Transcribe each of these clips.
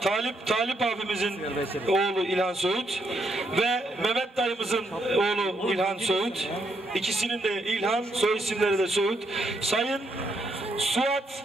Talip Talip abimizin oğlu İlhan Söğüt ve Mehmet dayımızın oğlu İlhan Söğüt. İkisinin de İlhan, soy isimleri de Söğüt. Sayın Suat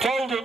Taldun.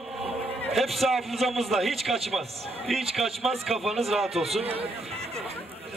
Hepsi hafızamızda. Hiç kaçmaz. Hiç kaçmaz. Kafanız rahat olsun.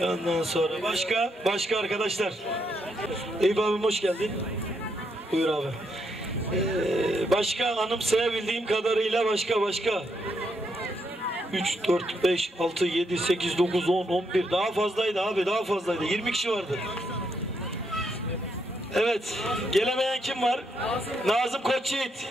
Ondan sonra başka başka arkadaşlar. Eyüp abim hoş geldin. Buyur abi. Ee, başka anımsayabildiğim kadarıyla başka başka. 3, 4, 5, 6, 7, 8, 9, 10, 11 daha fazlaydı abi daha fazlaydı. 20 kişi vardı. Evet. Gelemeyen kim var? Nazım Koçyiğit.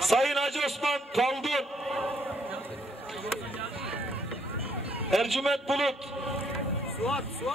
Sayın Hacı Osman Paldun. Ercüment Bulut.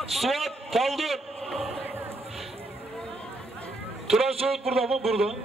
Suat Paldun. Turan Söğüt burada mı? Burada.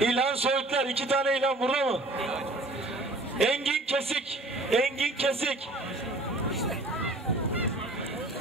İlhan Söğütler. iki tane İlhan burada mı? Engin Kesik. Engin Kesik.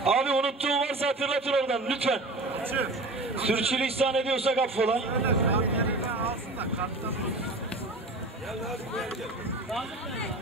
Abi unuttuğum varsa hatırlatın oradan lütfen. Sürçülisan ediyorsak affola.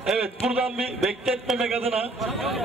Evet buradan bir bekletmemek adına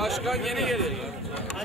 Başkan yeni gelir.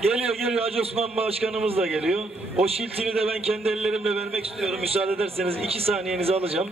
Geliyor geliyor Hacı Osman Başkanımız da geliyor. O şiltini de ben kendi ellerimle vermek istiyorum. Müsaade ederseniz iki saniyenizi alacağım.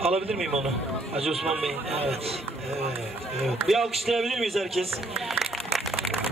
Alabilir miyim onu? Hacı Osman Bey. Evet. Evet. Evet. Bir alkışlayabilir miyiz herkes?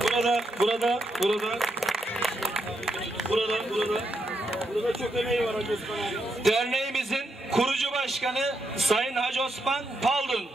Burada, burada, burada, burada, burada, burada çok emeği var Hacı Osman abi. Derneğimizin kurucu başkanı Sayın Hacı Osman Paldun.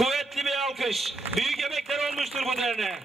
Kuvvetli bir alkış. Büyük emekler olmuştur bu derneğe.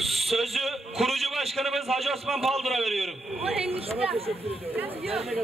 Sözü kurucu başkanımız Hacı Osman Paldun'a veriyorum.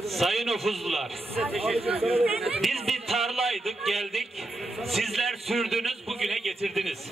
Sayın ofuzlular, biz bir tarlaydık geldik. Sizler sürdünüz bugüne getirdiniz.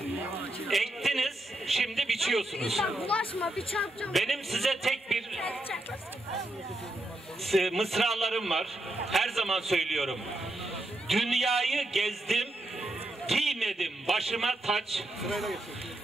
Ektiniz şimdi biçiyorsunuz. Benim size tek bir e, mısralarım var. Her zaman söylüyorum. Dünyayı gezdim, giymedim başıma taç.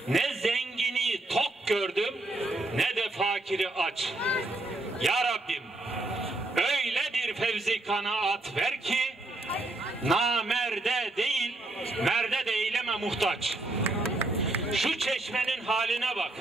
Ne zengini tok gördüm, ne de fakiri aç. Ya Rabbim, öyle bir fevzi kanaat ver ki, namerde değil, merde de eyleme muhtaç. Şu çeşmenin haline bak.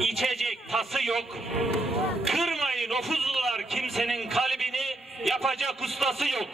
İçecek tası yok. Kırmayın ofuzlular kimsenin kalbini yapacak ustası yok.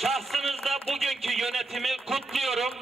Şahsınızda bugünkü yönetimi kutluyorum.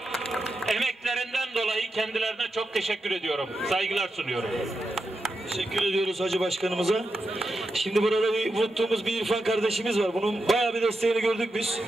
Emeklerinden dolayı kendilerine çok teşekkür ediyorum. Saygılar sunuyorum. Teşekkür ediyoruz Hacı Başkanımıza. Şimdi burada bir unuttuğumuz bir İrfan kardeşimiz var. Bunun bayağı bir desteğini gördük biz.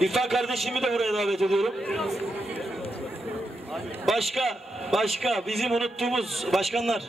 İrfan kardeşimi de buraya davet ediyorum. Başka, başka bizim unuttuğumuz başkanlar.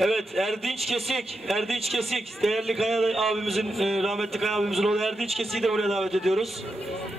Evet Erdinç Kesik, Erdinç Kesik, değerli Kaya abimizin, e, rahmetli Kaya abimizin oğlu Erdinç Kesik'i de buraya davet ediyoruz.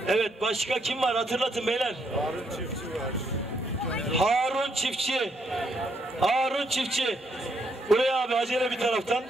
Evet başka kim var hatırlatın beyler. Harun Çiftçi. Harun Çiftçi. Buraya abi acele bir taraftan.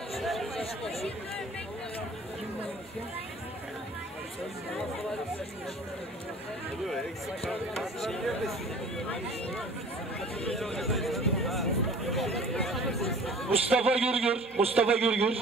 Mustafa Gürgür, Mustafa Gürgür.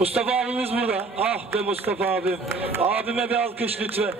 Mustafa abimiz burada. Ah be Mustafa abim. Abime bir alkış lütfen.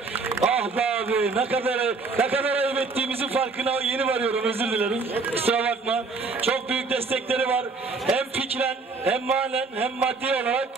Ah be abi ne kadar ne kadar ayıp ettiğimizin farkına yeni varıyorum özür dilerim. Kusura bakma. Çok büyük destekleri var. Hem fikren hem manen hem maddi olarak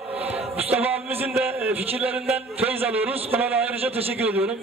Mustafa abimizin de e, fikirlerinden feyiz alıyoruz. Buna da ayrıca teşekkür ediyorum.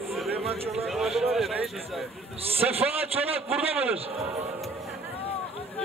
Sefa Çolak burada mıdır?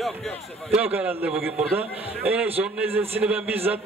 Yok yok. Yok herhalde bugün burada. E neyse onun nezlesini ben bizzat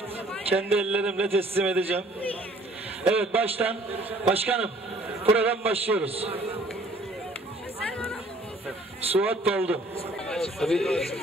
kendi ellerimle teslim edeceğim. Evet baştan. Başkanım buradan başlıyoruz. Suat doldu. Bir,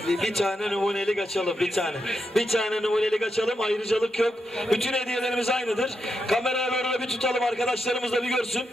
bir, bir tane numunelik açalım bir tane. Bir tane numunelik açalım ayrıcalık yok. Bütün hediyelerimiz aynıdır. Kameraya böyle bir tutalım arkadaşlarımız da bir görsün.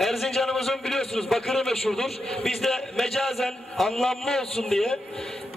Erzincan'ımızın biliyorsunuz bakırı meşhurdur. Biz de mecazen anlamlı olsun diye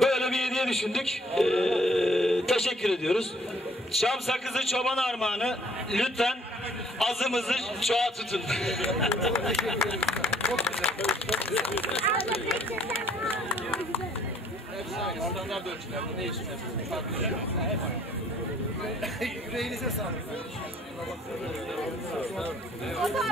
böyle bir hediye düşündük. Ee, teşekkür ediyoruz. Şam sakızı çoban armağanı. Lütfen azımızı çoğa tutun. Standart ölçüler. Bu değişmiyor. Yüreğinize sağlık.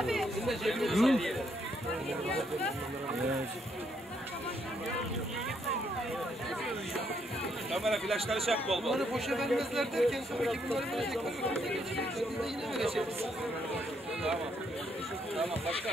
abi. Sizin de cebinize sağlık. Kamera flaşları çak bol bol. Bunları boşa vermezler derken sonraki bunları verecekler. Şekilde yine vereceğiz. Tamam başka.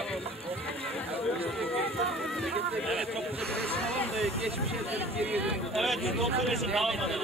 Evet topluca bir resim alalım da geçmişe dönüp geriye dönüp. Evet, doktor resim almadı.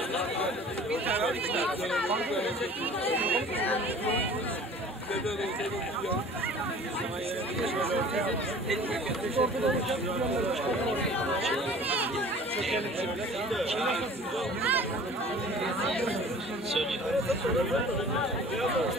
İki tane.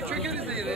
Çökeriz de ya.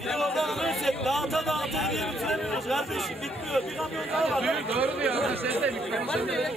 Bir oradan alırsak dağıta dağıta hediye bitiremiyoruz kardeşim. Bitmiyor. Bir kamyon daha var. Doğru diyor sen de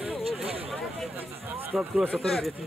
Stop kura satarız yeter.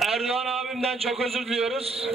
Erdoğan abimden çok özür diliyoruz.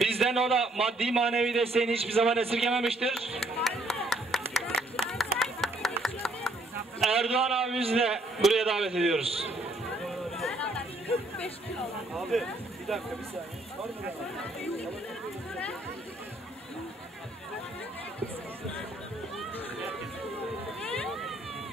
Bizden o da maddi manevi desteğini hiçbir zaman esirgememiştir. Erdoğan abimizi de buraya davet ediyoruz. 45 kilo. Abi bir dakika bir saniye.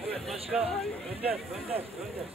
Evet başka Önder, Önder, Önder.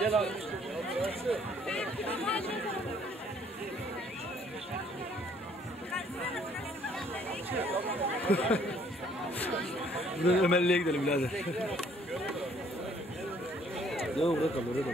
Gel abi. Benim kilom var. Buradan Ömerli'ye gidelim birader. Yok burada kal, orada kal.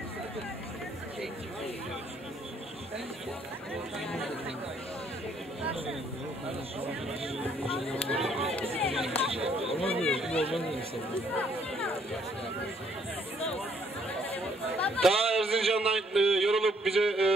Olmaz mı? Bu olmaz mı? Daha Erzincan'dan e, yorulup bizi e,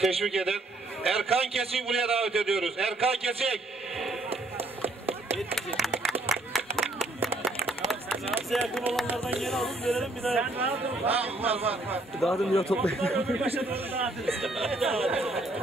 teşvik eden Erkan Kesik buraya davet ediyoruz. Erkan Kesik. Size yakın olanlardan yeni alıp verelim bir daha. Dağıtın biraz toplayın.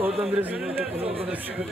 Oradan biraz ürün toplayın. Oradan da çıkıyor.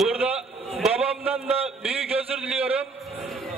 Burada babamdan da büyük özür diliyorum.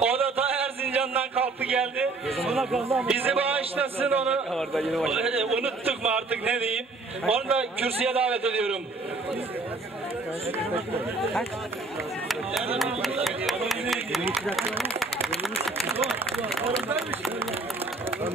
O da ta Erzincan'dan kalktı geldi. Bizi bağışlasın onu. Ee, Unuttuk mu artık ne diyeyim. Onu da kürsüye davet ediyorum.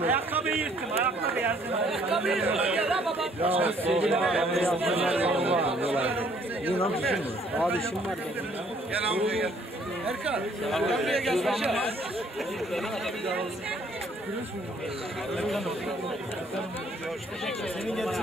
Ayakkabıyı yırttım. Ayakkabı yazdım. İyi lan düşün mü? Abi işim var. Erkan. Erkan buraya gel paşa.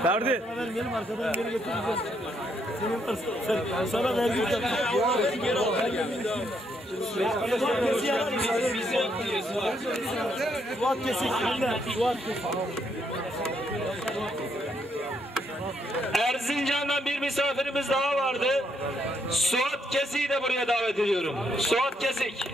Ferdi. Vermeyelim arkadan geri götüreceğiz. Senin varsa sen, sana. Suat kesi yarar mısın? Suat kesi. Suat kesi. Erzincan'dan bir misafirimiz daha vardı. Suat Kesik'i de buraya davet ediyorum. Suat Kesik.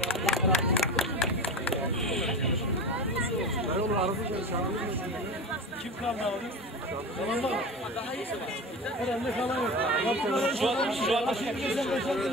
Kim kaldı abi?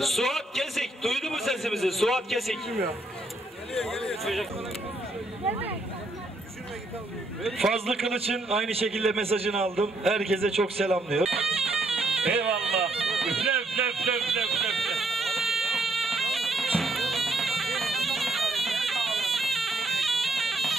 Suat, Kesik. Duydu mu sesimizi? Suat Kesik. Fazlı Kılıç'ın aynı şekilde mesajını aldım. Herkese çok selamlıyor. Eyvallah. Üfle üfle üfle üfle üfle üfle.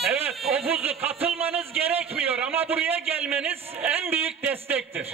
Evet, ofuzu katılmanız gerekmiyor ama buraya gelmeniz en büyük destektir.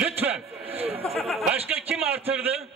Lütfen. Başka kim artırdı?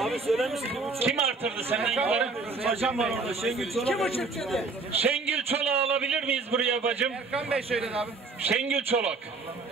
Abi söylemişsin Kim artırdı senden yukarı? Hocam var orada. Şengül Çolak. Kim açıkladı? Şengül Çolak alabilir miyiz buraya bacım? Erkan Bey söyledi abi. Şengül Çolak.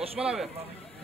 Osman abi.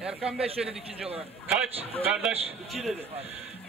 Erkan Bey söyledi ikinci olarak. Kaç kardeş? İki dedi.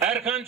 Erkan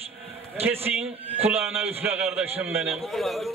kesin kulağına üfle kardeşim benim.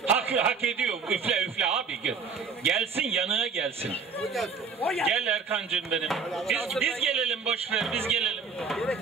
Hak, hak ediyor. Üfle üfle abi. Gel- Gelsin yanına gelsin. Gel Erkancığım benim. Biz, biz gelelim boş ver biz gelelim. Evet.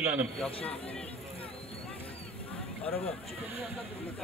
Şengül Hanım.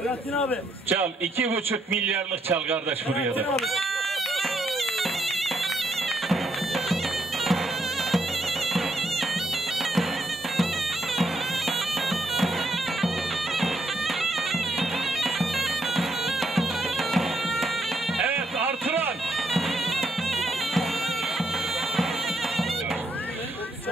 Alaaddin abi. Çal. iki buçuk milyarlık çal kardeş buraya da. Abi.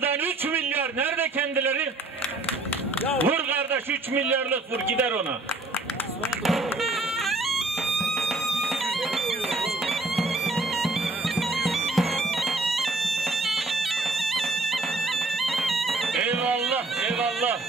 Kardeşimizden 3 milyar. Nerede kendileri? Vur kardeş 3 milyarlık vur gider ona. Eyvallah eyvallah.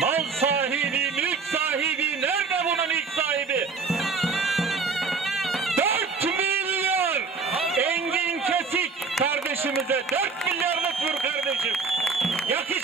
Mal sahibi, mülk sahibi, nerede bunun ilk sahibi?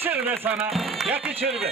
Yakışır be sana, yakışır be.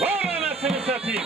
Var anasını satayım.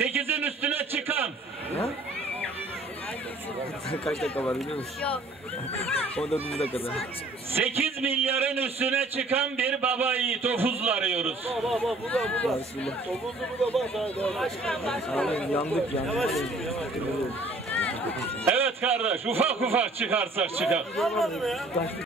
Eyvallah. 8'in üstüne çıkan. Kaç dakika var biliyor musun? Yok. 14. dakikada. 8 milyarın üstüne çıkan bir baba yiğit ofuzla arıyoruz. Bismillah. Amin yandık yandık. Evet kardeş ufak ufak çıkarsak çıkar. Kaçtık